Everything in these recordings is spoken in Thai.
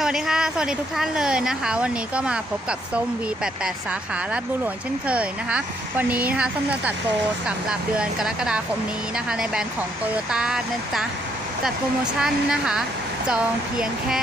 สวัสดีค่ะ สวัสดีทุกท่านเลยนะคะ วันนี้ก็มาพบกับส้ม V88 สาขาลาดบุหลวงเช่นเคยนะคะ วันนี้นะคะส้มจะจัดโปรสำหรับเดือนกรกฎาคมนี้นะคะ ในแบรนด์ของโตโยต้านะจ๊ะ จัดโปรโมชั่นนะคะ จองเพียงแค่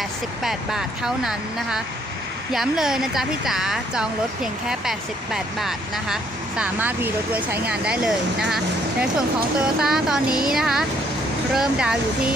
88 บาทเท่านั้นนะคะ ย้ำเลยนะจ๊ะพี่จ๋าจองรถเพียงแค่ 88 บาทนะคะ สามารถมีรถไว้ใช้งานได้เลยนะคะ ในส่วนของโตโยต้าตอนนี้นะคะ เริ่มดาวอยู่ที่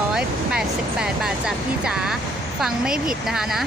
8,888 บาทจากพี่จ๋าฟังไม่ผิดนะคะนะ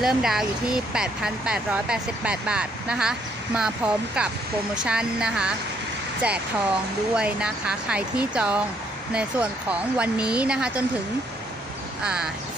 เริ่มดาวอยู่ที่ 8,888 บาทนะคะ มาพร้อมกับโปรโมชั่นนะคะ แจกทองด้วยนะคะ ใครที่จองในส่วนของวันนี้นะคะ จนถึง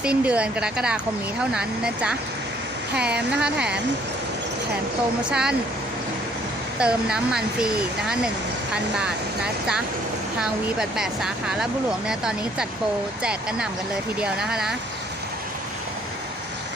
สิ้นเดือนกรกฎาคมนี้เท่านั้นนะจ๊ะ แถมนะคะแถมแถมโปรโมชั่นเติมน้ำมันฟรีนะคะ1,000 บาทนะจ๊ะ ทาง V88 สาขาลาดบุหลวงเนี่ยตอนนี้จัดโปรแจกกระหน่ำกันเลยทีเดียวนะคะนะ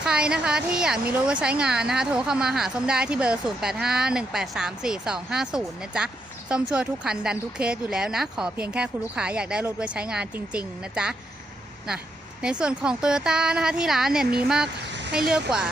ใครนะคะที่อยากมีรถไว้ใช้งานนะคะ โทรเข้ามาหาส้มได้ที่เบอร์ 0851834250 นะจ๊ะส้มช่วยทุกคันดันทุกเคสอยู่แล้วนะ ขอเพียงแค่คุณลูกค้าอยากได้รถไว้ใช้งานจริง ๆ นะจ๊ะนะในส่วนของ Toyota นะคะที่ร้านเนี่ยมีมากให้เลือกกว่า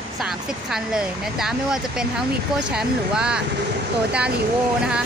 30 คันเลยนะจ๊ะ ไม่ว่าจะเป็นทั้ง Vigo Champ หรือว่า Toyota r e v o นะคะ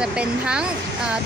จะเป็นทั้ง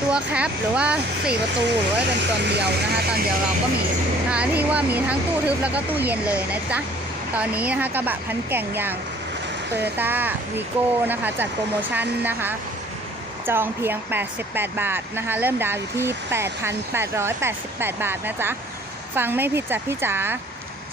ตัวแคปหรือว่า 4 ประตูหรือว่าเป็นตอนเดียวนะคะ ตอนเดียวเราก็มีนะคะที่ว่ามีทั้งตู้ทึบแล้วก็ตู้เย็นเลยนะจ๊ะ ตอนนี้นะคะกระบะพันแก่งอย่าง Toyota Vigo นะคะ จัดโปรโมชั่นนะคะ จองเพียง 88 บาทนะคะ เริ่มดาวอยู่ที่ 8,888 บาทนะจ๊ะ ฟังไม่ผิดจากพี่จ๋า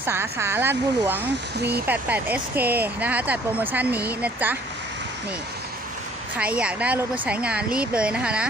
สาขาลาดบุหลวง V88 SK นะคะ จัดโปรโมชั่นนี้นะจ๊ะ นี่ ใครอยากได้รถไปใช้งานรีบเลยนะคะนะ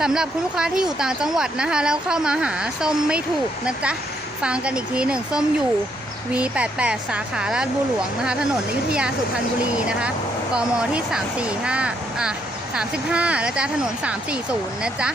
สำหรับคุณลูกค้าที่อยู่ต่างจังหวัดนะคะ แล้วเข้ามาหาส้มไม่ถูกนะจ๊ะฟังกันอีกทีหนึ่งส้มอยู่ V88 สาขาลาดบุหลวงนะคะ ถนนอยุธยาสุพรรณบุรีนะคะกมที่ 345 อะ 35แล้วจ้ะถนน 340 นะจ๊ะ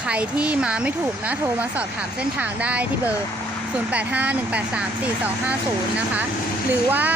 ใครที่มาไม่ถูกนะ โทรมาสอบถามเส้นทางได้ที่เบอร์ 0851834250 นะคะ หรือว่า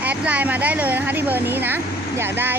แอดไลน์มาได้เลยนะคะที่เบอร์นี้นะ อยากได้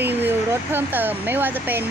รีวิวรถเพิ่มเติม ไม่ว่าจะเป็น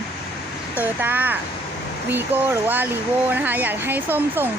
เตอร์ต้าวีโกหรือว่ารีโวนะคะ อยากให้ส้มส่ง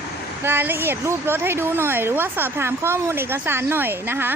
รายละเอียดรูปรถให้ดูหน่อย หรือว่าสอบถามข้อมูลเอกสารหน่อยนะคะ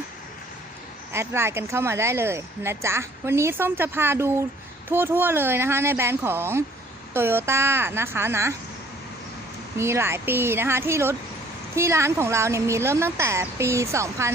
แอดไลน์กันเข้ามาได้เลยนะจ๊ะ วันนี้ส้มจะพาดูทั่วๆเลยนะคะ ในแบรนด์ของโตโยต้านะคะนะ มีหลายปีนะคะที่รถ ที่ร้านของเราเนี่ยมีเริ่มตั้งแต่ปี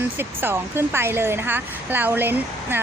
2012 ขึ้นไปเลยนะคะ เราเน้น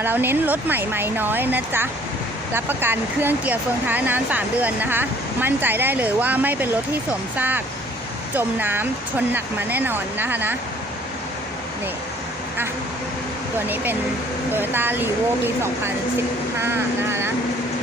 เราเน้นรถใหม่ใหม่น้อยนะจ๊ะ รับประกันเครื่องเกียร์เฟืองท้ายนาน 3 เดือนนะคะ มั่นใจได้เลยว่าไม่เป็นรถที่สวมซาก จมน้ำชนหนักมาแน่นอนนะคะนะ นี่อะตัวนี้เป็น Toyota r e v o ปี 2015 นะคะนะ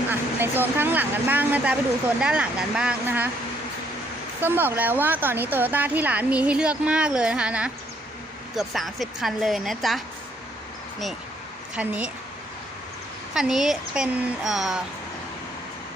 อะ ในโซนข้างหลังกันบ้างนะจ๊ะ ไปดูโซนด้านหลังกันบ้างนะคะ ส้มบอกแล้วว่าตอนนี้โตโยต้าที่ร้านมีให้เลือกมากเลยนะคะนะ เกือบ 30 คันเลยนะจ๊ะ นี่ คันนี้ คันนี้เป็น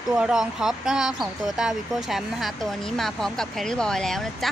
ตัวรองท็อปนะคะของ Toyota Vigo Champ นะคะ ตัวนี้มาพร้อมกับ Carry Boy แล้วนะจ๊ะ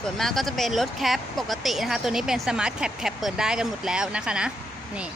ส่วนมากก็จะเป็นรถแคปปกตินะคะ ตัวนี้เป็น Smart Cap แคปเปิดได้กันหมดแล้วนะคะนะ นี่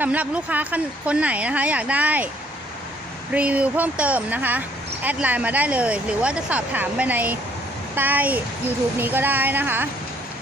สำหรับลูกค้าคนไหนนะคะ อยากได้รีวิวเพิ่มเติมนะคะ แอดไลน์มาได้เลย หรือว่าจะสอบถามไปในใต้ YouTube นี้ก็ได้นะคะ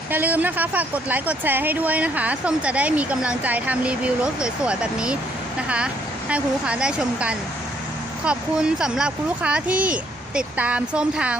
อย่าลืมนะคะ ฝากกดไลค์กดแชร์ให้ด้วยนะคะส้มจะได้มีกำลังใจทำรีวิวรถสวยๆ แบบนี้นะคะ ให้คุณลูกค้าได้ชมกัน ขอบคุณสำหรับคุณลูกค้าที่ติดตามส้มทาง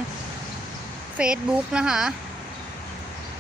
Facebook นะคะ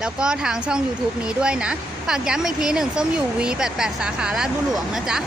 แล้วก็ทางช่อง YouTube นี้ด้วยนะ ฝากย้ำอีกทีหนึ่งส้มอยู่ V88 สาขาลาดบุหลวงนะจ๊ะ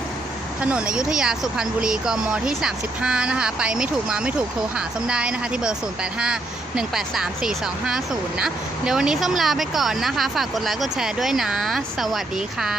ถนนอยุธยาสุพรรณบุรีกมที่ 35 นะคะ ไปไม่ถูกมาไม่ถูกโทรหาส้มได้นะคะ ที่เบอร์ 0851834250 นะ เดี๋ยววันนี้ส้มลาไปก่อนนะคะ ฝากกดไลค์กดแชร์ด้วยนะ สวัสดีค่ะ